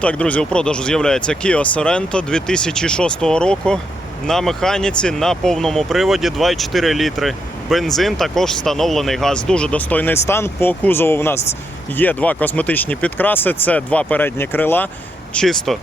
Так, друзі, у продажу з'являється Kia Sorento 2006 року на механіці на повному приводі 2,4 літри. Бензин також встановлений газ. Дуже достойний стан. По кузову в нас є два косметичні підкраси. Це два передні крила, чисто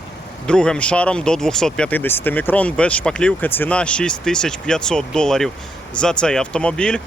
другим шаром до 250 мікрон, без шпаклівки. Ціна 6500 доларів за цей автомобіль.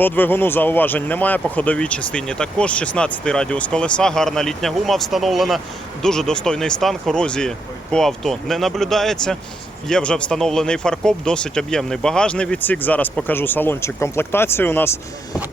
По двигуну зауважень немає, по ходовій частині також 16 радіус колеса, гарна літня гума встановлена, дуже достойний стан, корозії по авто не наблюдається. Є вже встановлений фаркоп, досить об'ємний багажний відсік. Зараз покажу салончик комплектації. У нас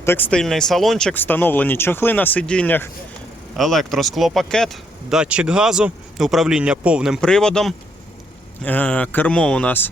текстильний салончик, встановлені чохли на сидіннях, електросклопакет, датчик газу, управління повним приводом. Е, Кермо у нас,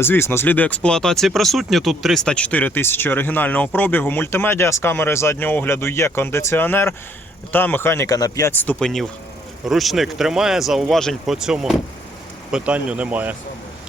звісно, сліди експлуатації присутні. Тут 304 тисячі оригінального пробігу, мультимедіа з камери заднього огляду, є кондиціонер та механіка на 5 ступенів. Ручник тримає, зауважень по цьому питанню немає.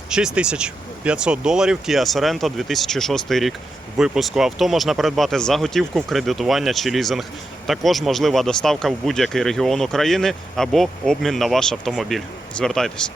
6500 доларів Kia Sorento 2006 рік випуску. Авто можна придбати за готівку в кредитування чи лізинг. Також можлива доставка в будь-який регіон України або обмін на ваш автомобіль. Звертайтесь.